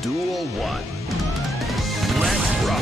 Duel 1. Let's rock.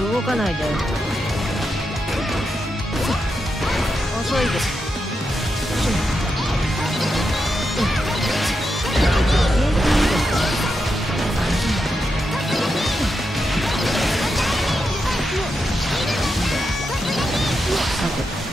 もう動かないで遅いですシ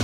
ュ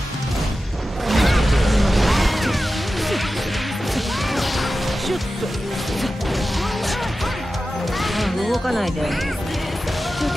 動かないでちょっ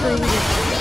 といいです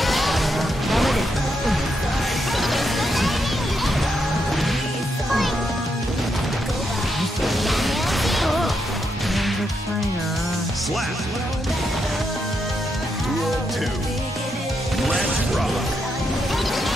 いな Slap. Duel 2. Let's rock. 行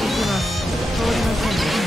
きます通りませんね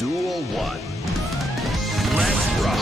Duel 1. Let's rock.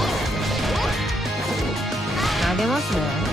投げますね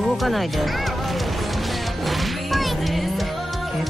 動かないで。結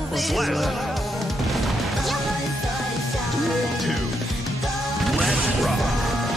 構 Slap. Duel 2. Let's rock.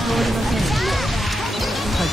通りませんねはい。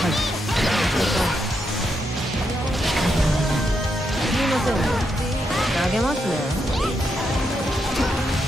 はい。すみません投げますね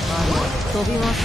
あの飛びます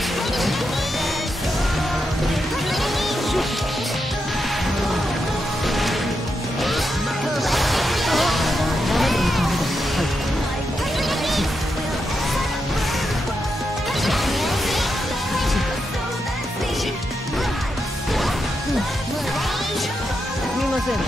せんね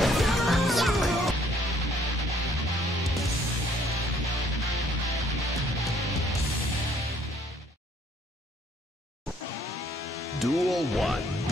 Duel 1.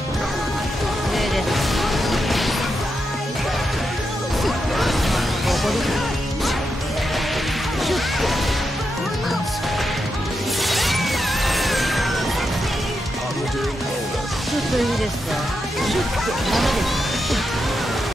ちょっといいですか？シュッとダメです